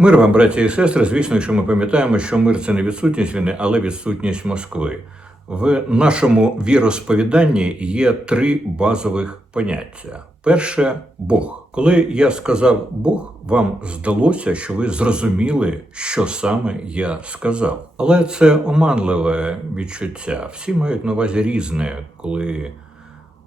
Мир вам, браті і сестри. Звісно, якщо ми пам'ятаємо, що мир це не відсутність війни, але відсутність Москви. В нашому віросповіданні є три базових поняття. Перше Бог. Коли я сказав Бог, вам здалося, що ви зрозуміли, що саме я сказав. Але це оманливе відчуття. Всі мають на увазі різне, коли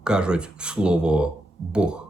кажуть слово Бог.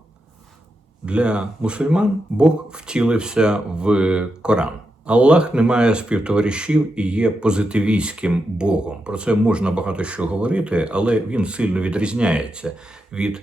Для мусульман Бог втілився в Коран. Аллах не має співтоваришів і є позитивістським Богом. Про це можна багато що говорити, але він сильно відрізняється від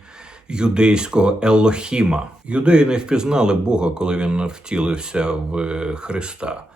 юдейського Елохіма. Юдеї не впізнали Бога, коли він втілився в Христа.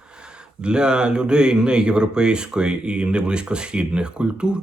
Для людей неєвропейської і неблизькосхідних культур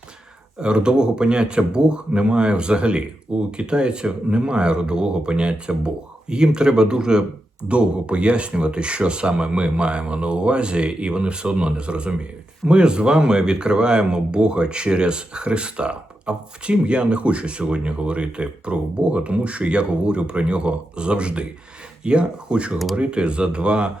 родового поняття Бог немає взагалі. У китайців немає родового поняття Бог. Їм треба дуже довго пояснювати, що саме ми маємо на увазі, і вони все одно не зрозуміють. Ми з вами відкриваємо Бога через Христа. А втім, я не хочу сьогодні говорити про Бога, тому що я говорю про нього завжди. Я хочу говорити за два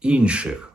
інших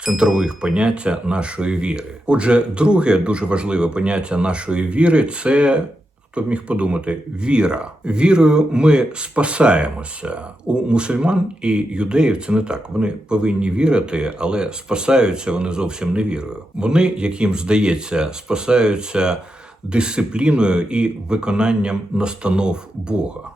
центрових поняття нашої віри. Отже, друге дуже важливе поняття нашої віри це. Хто б міг подумати, віра. Вірою ми спасаємося. У мусульман і юдеїв це не так. Вони повинні вірити, але спасаються вони зовсім не вірою. Вони, як їм здається, спасаються дисципліною і виконанням настанов Бога,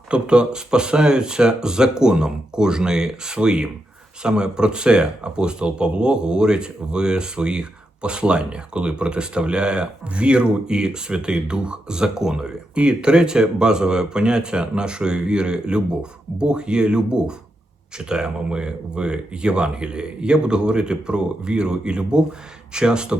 тобто спасаються законом кожної своїм. Саме про це апостол Павло говорить в своїх посланнях, коли протиставляє віру і Святий Дух законові. І третє базове поняття нашої віри любов. Бог є любов. Читаємо ми в Євангелії. Я буду говорити про віру і любов, часто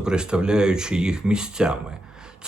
представляючи їх місцями.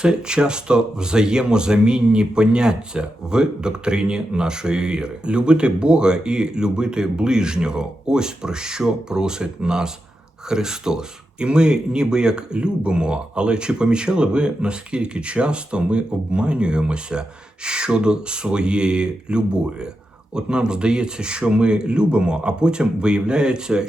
Це часто взаємозамінні поняття в доктрині нашої віри. Любити Бога і любити ближнього ось про що просить нас Христос. І ми ніби як любимо, але чи помічали ви, наскільки часто ми обманюємося щодо своєї любові? От нам здається, що ми любимо, а потім виявляється,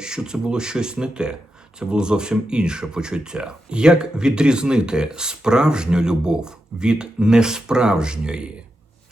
що це було щось не те. Це було зовсім інше почуття. Як відрізнити справжню любов від несправжньої?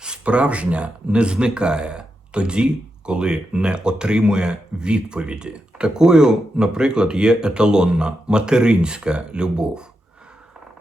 Справжня не зникає тоді, коли не отримує відповіді. Такою, наприклад, є еталонна материнська любов.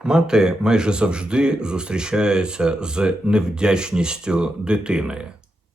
Мати майже завжди зустрічається з невдячністю дитини,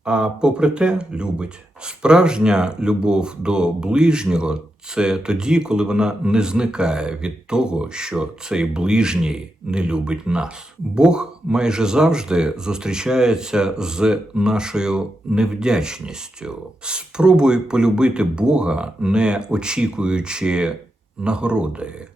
а попри те любить. Справжня любов до ближнього це тоді, коли вона не зникає від того, що цей ближній не любить нас. Бог майже завжди зустрічається з нашою невдячністю. Спробуй полюбити Бога, не очікуючи нагороди.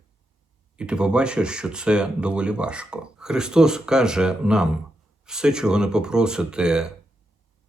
І ти побачиш, що це доволі важко. Христос каже нам: все, чого не попросите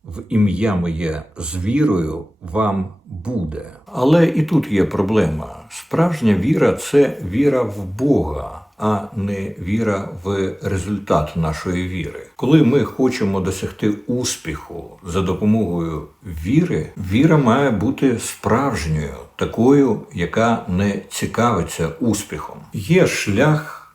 в ім'я моє з вірою вам буде. Але і тут є проблема. Справжня віра це віра в Бога, а не віра в результат нашої віри. Коли ми хочемо досягти успіху за допомогою віри, віра має бути справжньою, такою, яка не цікавиться успіхом. Є шлях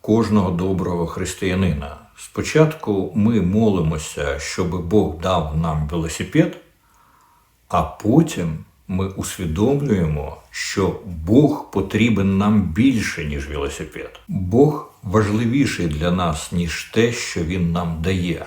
кожного доброго християнина. Спочатку ми молимося, щоб Бог дав нам велосипед, а потім ми усвідомлюємо, що Бог потрібен нам більше, ніж велосипед. Бог важливіший для нас, ніж те, що Він нам дає.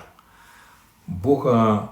Бога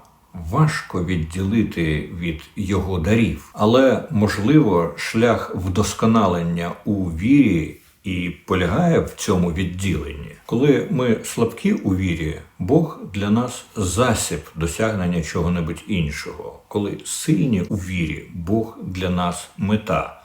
важко відділити від Його дарів, але можливо шлях вдосконалення у вірі і полягає в цьому відділенні. Коли ми слабкі у вірі, Бог для нас засіб досягнення чого-небудь іншого. Коли сильні у вірі, Бог для нас мета,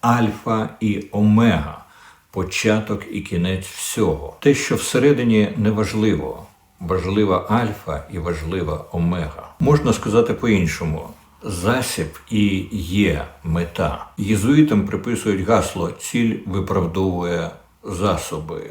альфа і омега, початок і кінець всього. Те, що всередині неважливо, важлива альфа і важлива омега. Можна сказати по-іншому. Засіб і є мета. Єзуїтам приписують гасло ціль виправдовує засоби.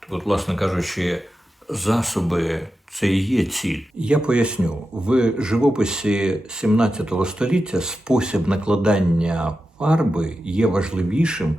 Тобто, власне кажучи, засоби це і є ціль. Я поясню, в живописі 17 століття спосіб накладання фарби є важливішим,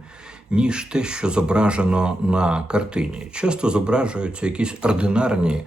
ніж те, що зображено на картині. Часто зображуються якісь ординарні,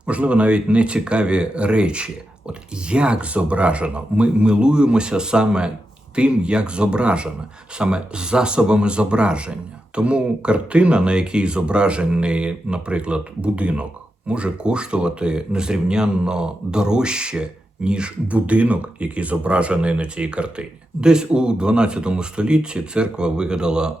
можливо, навіть нецікаві речі. От як зображено, ми милуємося саме тим, як зображено, саме засобами зображення. Тому картина, на якій зображений, наприклад, будинок, може коштувати незрівнянно дорожче, ніж будинок, який зображений на цій картині. Десь у 12 столітті церква вигадала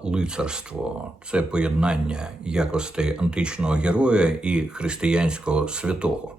лицарство. Це поєднання якостей античного героя і християнського святого.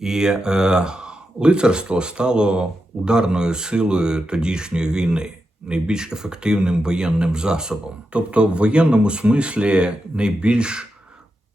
І е, лицарство стало ударною силою тодішньої війни, найбільш ефективним воєнним засобом. Тобто, в воєнному смислі найбільш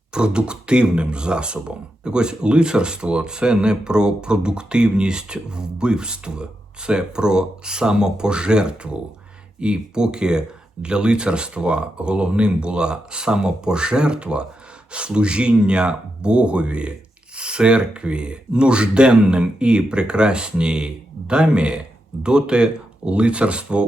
продуктивним засобом. Так ось лицарство це не про продуктивність вбивств, це про самопожертву. І поки для лицарства головним була самопожертва, служіння Богові, церкві, нужденним і прекрасній дамі, доти лицарство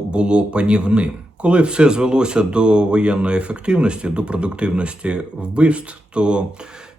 було панівним. Коли все звелося до воєнної ефективності, до продуктивності вбивств, то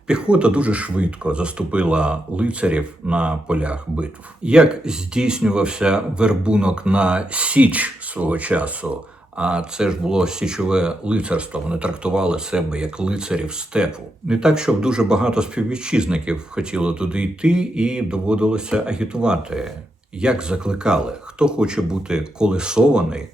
піхота дуже швидко заступила лицарів на полях битв. Як здійснювався вербунок на Січ свого часу? А це ж було січове лицарство. Вони трактували себе як лицарів степу. Не так, щоб дуже багато співвітчизників хотіло туди йти, і доводилося агітувати. Як закликали, хто хоче бути колесований,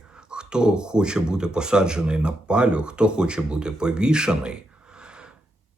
хто хоче бути посаджений на палю, хто хоче бути повішаний,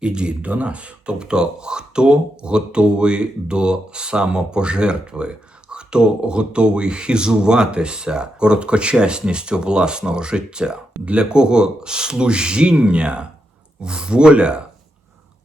ідіть до нас. Тобто, хто готовий до самопожертви, хто готовий хизуватися короткочасністю власного життя, для кого служіння, воля,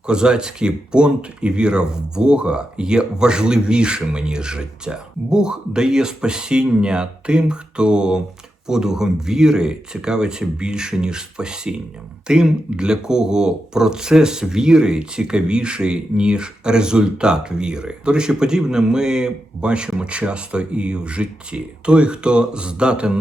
козацький понт і віра в Бога є важливішими, ніж життя. Бог дає спасіння тим, хто подвигом віри цікавиться більше, ніж спасінням. Тим, для кого процес віри цікавіший, ніж результат віри. До речі, подібне ми бачимо часто і в житті. Той, хто здатен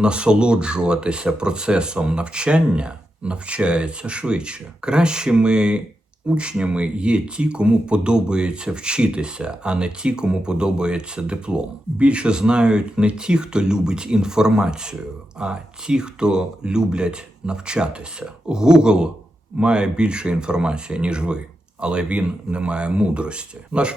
насолоджуватися процесом навчання, навчається швидше. Кращими Учнями є ті, кому подобається вчитися, а не ті, кому подобається диплом. Більше знають не ті, хто любить інформацію, а ті, хто люблять навчатися. Google має більше інформації, ніж ви. Але він не має мудрості. Наш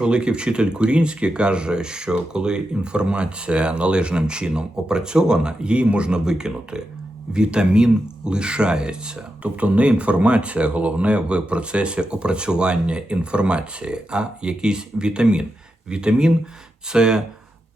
великий вчитель Курінський каже, що коли інформація належним чином опрацьована, її можна викинути вітамін лишається. Тобто не інформація головне в процесі опрацювання інформації, а якийсь вітамін. Вітамін це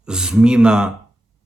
зміна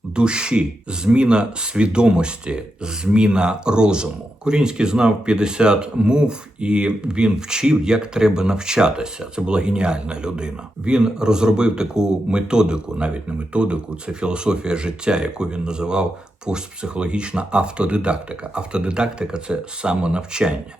душі, зміна свідомості, зміна розуму. Курінський знав 50 мов, і він вчив, як треба навчатися. Це була геніальна людина. Він розробив таку методику, навіть не методику, це філософія життя, яку він називав постпсихологічна автодидактика. Автодидактика це самонавчання.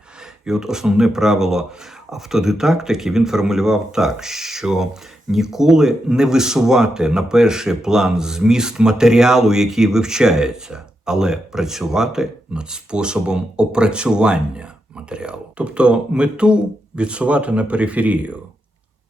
І от основне правило автодидактики він формулював так, що ніколи не висувати на перший план зміст матеріалу, який вивчається, але працювати над способом опрацювання матеріалу. Тобто мету відсувати на периферію.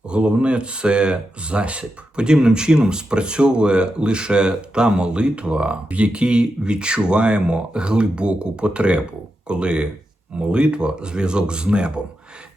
Головне це засіб. Подібним чином спрацьовує лише та молитва, в якій відчуваємо глибоку потребу, коли молитва, зв'язок з небом,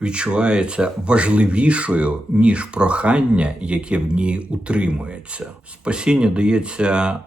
відчувається важливішою, ніж прохання, яке в ній утримується. Спасіння дається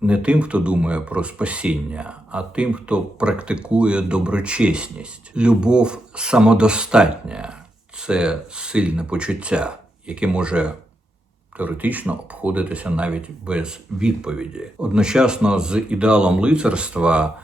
не тим, хто думає про спасіння, а тим, хто практикує доброчесність. Любов самодостатня це сильне почуття, яке може теоретично обходитися навіть без відповіді. Одночасно з ідеалом лицарства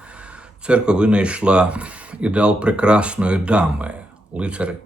церква винайшла ідеал прекрасної дами. Лицар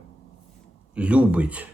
любить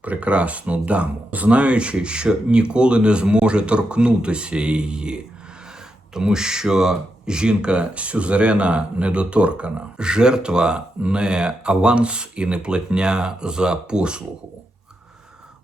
прекрасну даму, знаючи, що ніколи не зможе торкнутися її, тому що жінка сюзерена недоторкана. Жертва не аванс і не платня за послугу.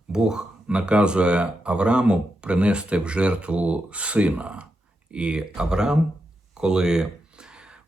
Бог наказує Аврааму принести в жертву сина. І Авраам, коли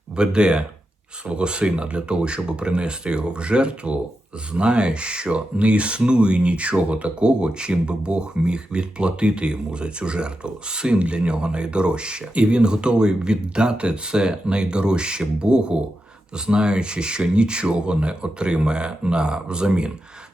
веде свого сина для того, щоб принести його в жертву, знає, що не існує нічого такого, чим би Бог міг відплатити йому за цю жертву. Син для нього найдорожче. І він готовий віддати це найдорожче Богу, знаючи, що нічого не отримає на взамін.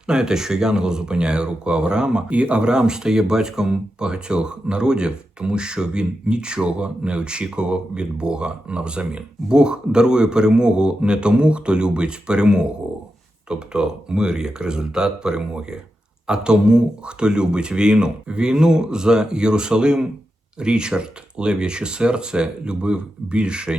Знаєте, що Янгол зупиняє руку Авраама, і Авраам стає батьком багатьох народів, тому що він нічого не очікував від Бога навзамін. Бог дарує перемогу не тому, хто любить перемогу, тобто мир як результат перемоги, а тому, хто любить війну. Війну за Єрусалим Річард, лев'яче серце, любив більше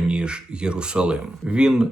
ніж Єрусалим. Він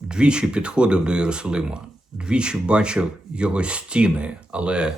двічі підходив до Єрусалима, двічі бачив його стіни, але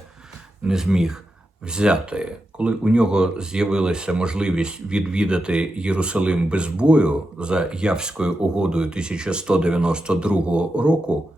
не зміг взяти. Коли у нього з'явилася можливість відвідати Єрусалим без бою за Явською угодою 1192 року,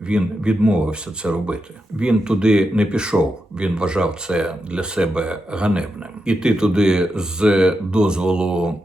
він відмовився це робити. Він туди не пішов. Він вважав це для себе ганебним. Іти туди з дозволу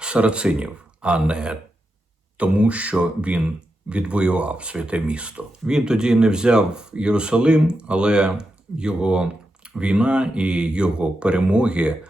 сарацинів, а не тому, що він відвоював святе місто. Він тоді не взяв Єрусалим, але його війна і його перемоги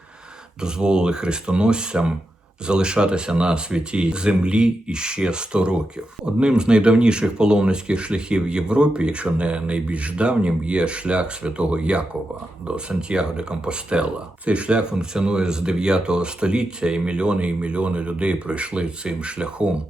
дозволили хрестоносцям залишатися на святій землі іще 100 років. Одним з найдавніших паломницьких шляхів в Європі, якщо не найбільш давнім, є шлях святого Якова до Сантьяго де Компостела. Цей шлях функціонує з 9 століття, і мільйони і мільйони людей пройшли цим шляхом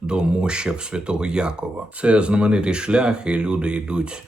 до мощів святого Якова. Це знаменитий шлях, і люди йдуть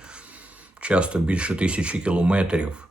часто більше тисячі кілометрів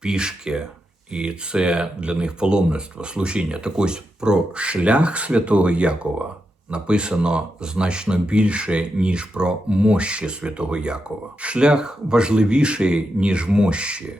пішки, і це для них паломництво, служіння. Так ось про шлях святого Якова написано значно більше, ніж про мощі святого Якова. Шлях важливіший, ніж мощі.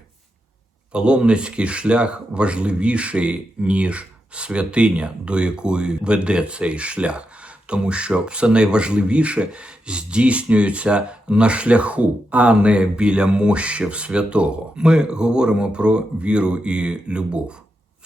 Паломницький шлях важливіший, ніж святиня, до якої веде цей шлях тому що все найважливіше здійснюється на шляху, а не біля мощів святого. Ми говоримо про віру і любов.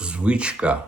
Звичка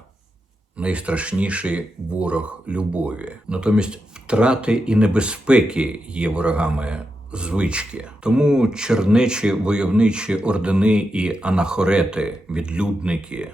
найстрашніший ворог любові. Натомість втрати і небезпеки є ворогами. Звички тому чернечі войовничі ордени і анахорети, відлюдники,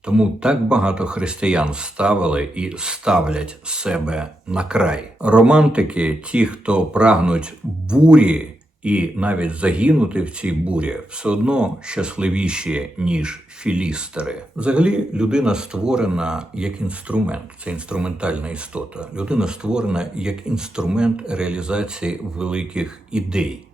тому так багато християн ставили і ставлять себе на край. Романтики, ті, хто прагнуть бурі і навіть загинути в цій бурі, все одно щасливіші, ніж філістери. Взагалі, людина створена як інструмент, це інструментальна істота. Людина створена як інструмент реалізації великих ідей.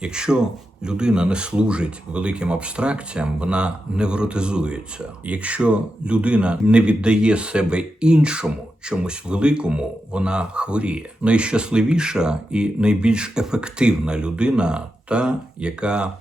Якщо людина не служить великим абстракціям, вона невротизується. Якщо людина не віддає себе іншому, чомусь великому, вона хворіє. Найщасливіша і найбільш ефективна людина та, яка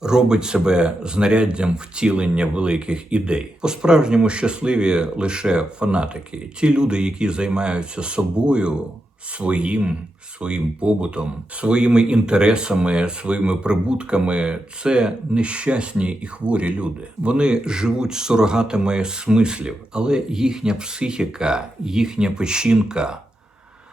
робить себе знаряддям втілення великих ідей. По-справжньому щасливі лише фанатики, ті люди, які займаються собою своїм, своїм побутом, своїми інтересами, своїми прибутками це нещасні і хворі люди. Вони живуть сурогатами смислів, але їхня психіка, їхня печінка,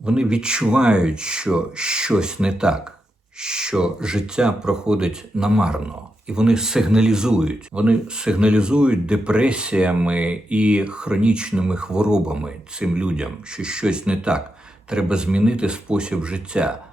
вони відчувають, що щось не так, що життя проходить намарно. І вони сигналізують. Вони сигналізують депресіями і хронічними хворобами цим людям, що щось не так. Треба змінити спосіб життя.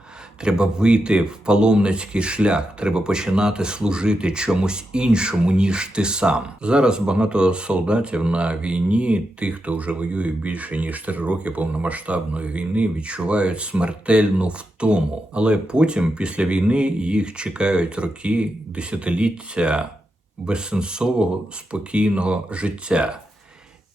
Треба вийти в паломницький шлях, треба починати служити чомусь іншому, ніж ти сам. Зараз багато солдатів на війні, тих, хто вже воює більше ніж три роки повномасштабної війни, відчувають смертельну втому. Але потім, після війни, їх чекають роки, десятиліття безсенсового спокійного життя.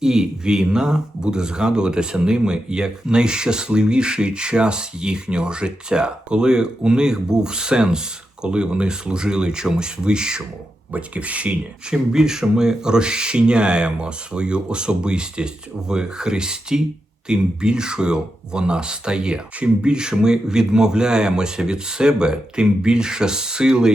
І війна буде згадуватися ними як найщасливіший час їхнього життя, коли у них був сенс, коли вони служили чомусь вищому батьківщині. Чим більше ми розчиняємо свою особистість в Христі, тим більшою вона стає. Чим більше ми відмовляємося від себе, тим більше сили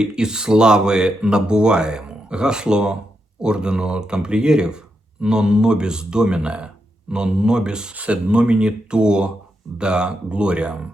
і слави набуваємо. Гасло ордену тамплієрів non nobis domine, non nobis sed nomini tuo da gloriam.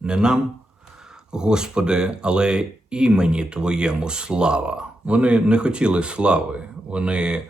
Не нам, Господи, але імені Твоєму слава. Вони не хотіли слави, вони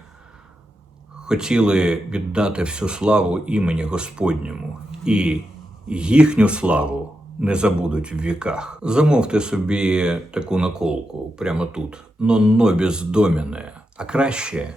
хотіли віддати всю славу імені Господньому, і їхню славу не забудуть в віках. Замовте собі таку наколку прямо тут. Non nobis domine. А краще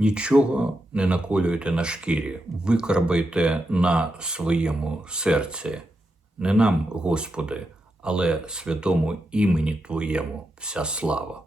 нічого не наколюйте на шкірі, викарбайте на своєму серці. Не нам, Господи, але святому імені Твоєму вся слава.